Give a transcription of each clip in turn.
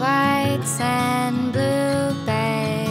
White sand, blue bay,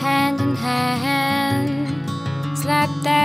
hand in hand, slept.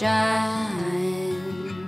shine.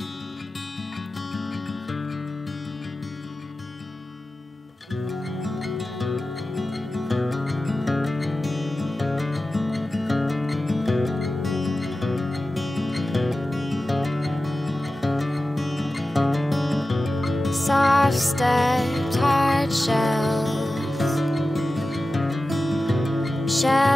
Soft stepped, hard shell.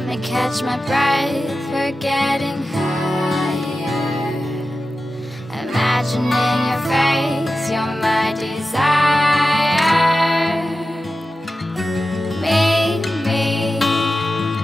help me catch my breath. We're getting higher. Imagining your face, you're my desire. Meet me,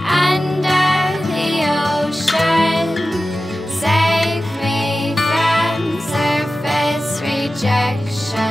under the ocean. Save me from surface rejection.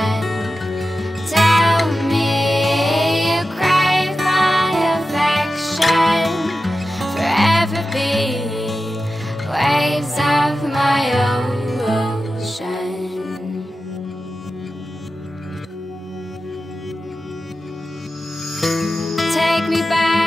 Take me back.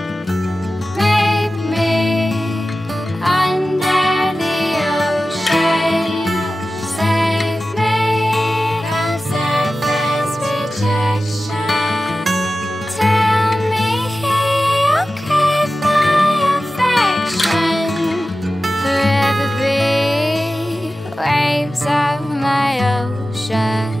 of my ocean.